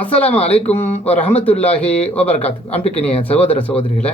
அஸ்ஸலாமு அலைக்கும் வரஹமத்துல்லாஹி வபரகாத்து அன்பிக்கினிய சகோதர சகோதரிகளை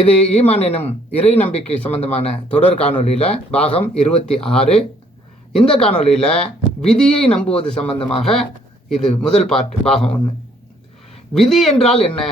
இது ஈமான் எனும் இறை நம்பிக்கை சம்பந்தமான தொடர் காணொலியில் பாகம் இருபத்தி ஆறு. இந்த காணொளியில் விதியை நம்புவது சம்பந்தமாக இது முதல் பார்ட் பாகம் ஒன்று விதி என்றால் என்ன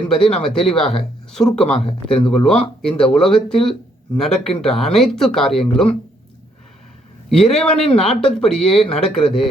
என்பதை நம்ம தெளிவாக சுருக்கமாக தெரிந்து கொள்வோம். இந்த உலகத்தில் நடக்கின்ற அனைத்து காரியங்களும் இறைவனின் நாட்டப்படியே நடக்கிறது.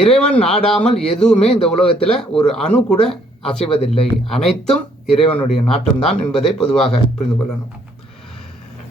இறைவன் நாடாமல் எதுவுமே இந்த உலகத்தில் ஒரு அணு கூட அசைவதில்லை. அனைத்தும் இறைவனுடைய நாட்டம்தான் என்பதை பொதுவாக புரிந்து கொள்ளணும்.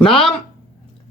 நாம்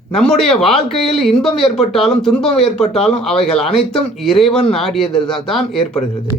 நம்முடைய வாழ்க்கையில் இன்பம் ஏற்பட்டாலும் துன்பம் ஏற்பட்டாலும் அவைகள் அனைத்தும் இறைவன் நாடியதில் தான் ஏற்படுகிறது.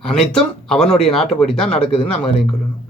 அனைத்தும் அவனுடைய நாட்டுப்படி தான் நடக்குதுன்னு நம்ம நினைவு கொள்ளணும்.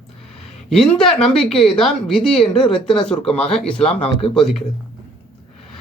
இந்த நம்பிக்கையை தான் விதி என்று ரத்தின சுருக்கமாக இஸ்லாம் நமக்கு போதிக்கிறது.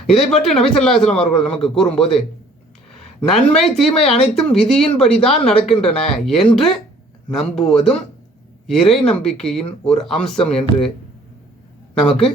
இதை பற்றி நபிசல்லாஸ்லாம் அவர்கள் நமக்கு கூறும்போது நன்மை தீமை அனைத்தும் விதியின்படி தான் நடக்கின்றன என்று நம்புவதும் இறை நம்பிக்கையின் ஒரு அம்சம் என்று நமக்கு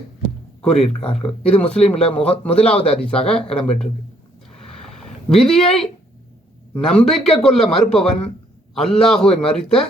கூறியிருக்கிறார்கள். இது முஸ்லீமில் முக முதலாவது அதிசாக இடம்பெற்றிருக்கு. விதியை நம்பிக்கை கொள்ள மறுப்பவன் அல்லாஹுவை மறுத்த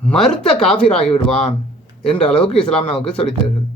மறுத்த காஃபிராகிவிடுவான் என்ற அளவுக்கு இஸ்லாம் நமக்கு சொல்லித்தருகிறது.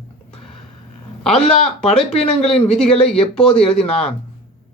அல்லாஹ் படைப்பினங்களின் விதிகளை எப்போது எழுதினான்?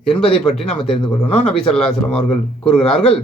என்பதை பற்றி நம்ம தெரிந்து கொள்ளணும். நபி ஸல்லல்லாஹு அலைஹி அவர்கள் கூறுகிறார்கள்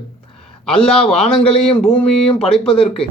அல்லாஹ் வானங்களையும் பூமியையும் படைப்பதற்கு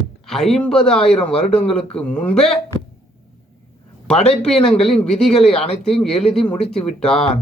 ஐம்பது ஆயிரம் வருடங்களுக்கு முன்பே படைப்பினங்களின் விதிகளை அனைத்தையும் எழுதி முடித்து விட்டான்.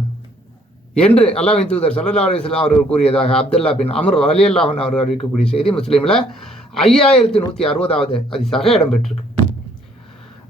என்று அல்லாவின் தூதர் சல்லா அலிஸ்லாம் அவர்கள் கூறியதாக அப்துல்லா பின் அமர் அலி அல்லாஹன் அவர்கள் அறிவிக்கக்கூடிய செய்தி முஸ்லீமில் ஐயாயிரத்தி நூற்றி அறுபதாவது அதிசாக இடம்பெற்றிருக்கு.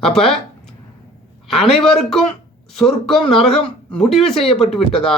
அப்போ அனைவருக்கும் சொர்க்கம் நரகம் முடிவு செய்யப்பட்டு விட்டதா?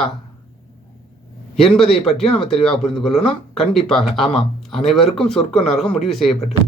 என்பதை பற்றியும் நம்ம தெளிவாக புரிந்து கொள்ளணும். கண்டிப்பாக ஆமாம். அனைவருக்கும் சொர்க்கம் நரகம் முடிவு செய்யப்பட்டது.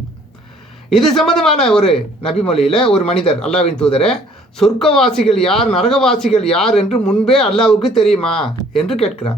இது சம்பந்தமான ஒரு நபிமொழியில் ஒரு மனிதர் அல்லாவின் தூதரை சொர்க்கவாசிகள் யார் நரகவாசிகள் யார் என்று முன்பே அல்லாவுக்கு தெரியுமா என்று கேட்கிறார்.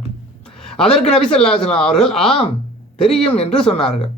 அதற்கு நபி சொல்லாஹலாம் அவர்கள் ஆம் தெரியும் என்று சொன்னார்கள்.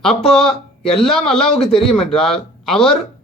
அப்போ எல்லாம் அல்லாவுக்கு தெரியும் என்றால் அவர்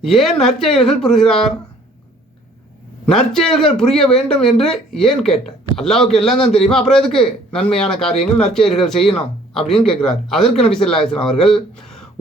ஏன் நற்செயல்கள் புரிகிறார்? நற்செயல்கள் புரிய வேண்டும் என்று ஏன் கேட்டேன் அல்லாவுக்கு எல்லாம் தான் தெரியுமா? அப்புறம் எதுக்கு? நன்மையான காரியங்கள் நற்செயல்கள் செய்யணும் அப்படின்னு கேட்குறாரு. அதற்கு நபி சொல்லா அவர்கள்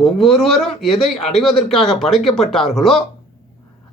ஒவ்வொருவரும் எதை அடைவதற்காக படைக்கப்பட்டார்களோ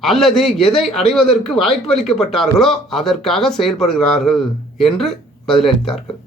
அல்லது எதை அடைவதற்கு வாய்ப்பளிக்கப்பட்டார்களோ அதற்காக செயல்படுகிறார்கள் என்று பதிலளித்தார்கள்.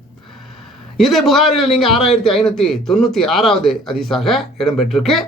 இது புகாரில் நீங்கள் ஆறாயிரத்தி ஐநூற்றி தொண்ணூற்றி ஆறாவது அதிசாக இடம்பெற்றிருக்கு.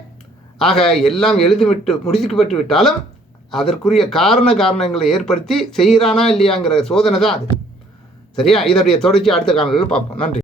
ஆக எல்லாம் எழுதிவிட்டு முடிக்கப்பட்டு விட்டாலும் அதற்குரிய காரண காரணங்களை ஏற்படுத்தி செய்கிறானா இல்லையாங்கிற சோதனை தான் அது. சரியா? இதனுடைய தொடர்ச்சி அடுத்த காலங்களில் பார்ப்போம். நன்றி.